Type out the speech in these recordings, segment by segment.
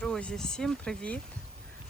Друзі, всім привіт!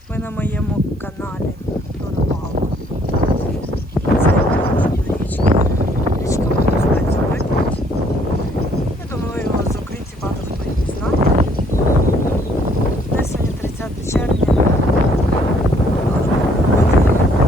Ви на моєму каналі Дорогало. Це я річка. Річка мені називається Прип'ять. Я думаю, його з українців багато хто її знає. Десь сьогодні 30 червня. Але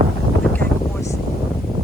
погода таке як осінь.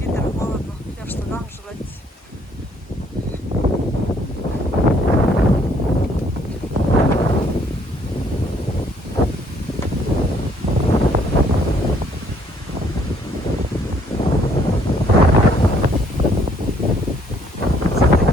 Вітер холодно, я в штанах в жилетці. Це таке.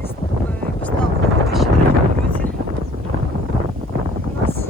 Міст е, поставлений у 2003 році. У нас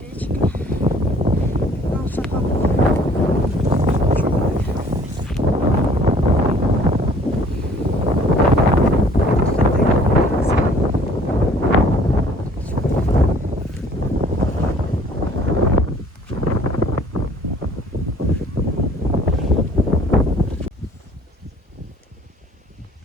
річка. Нам все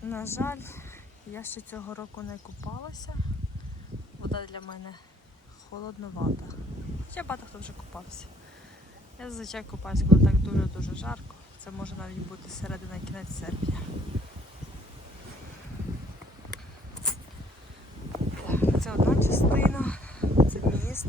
На жаль, я ще цього року не купалася. Вода для мене холодновата. Хоча багато хто вже купався. Я зазвичай купаюсь, коли так дуже-дуже жарко. Це може навіть бути середина кінець серпня. Це одна частина, це міст.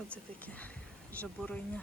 Оце таке жабуриня.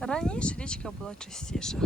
Раніше річка була чистіша.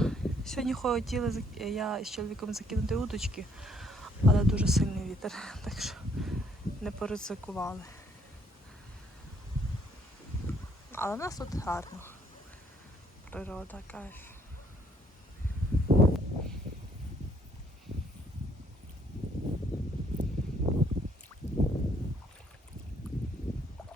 Сьогодні хотіли я з чоловіком закинути удочки, але дуже сильний вітер, так що не поризикували. Але в нас тут гарно. Природа, кайф.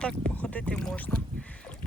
Так походити можна.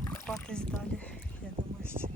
Купатись далі, я думаю, що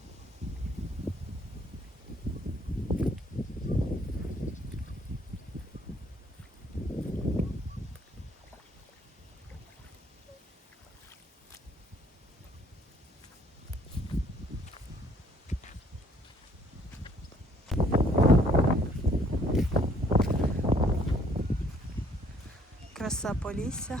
Краса Полісся.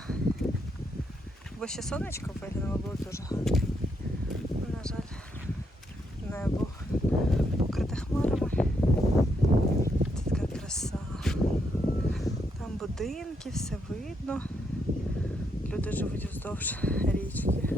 Бо ще сонечко виглянуло, було дуже гарно. На жаль, небо покрите хмарами. Це така краса. Там будинки, все видно. Люди живуть вздовж річки.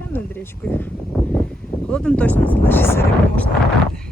Я над річкою. Холодним точно не залишиться, риби можна робити.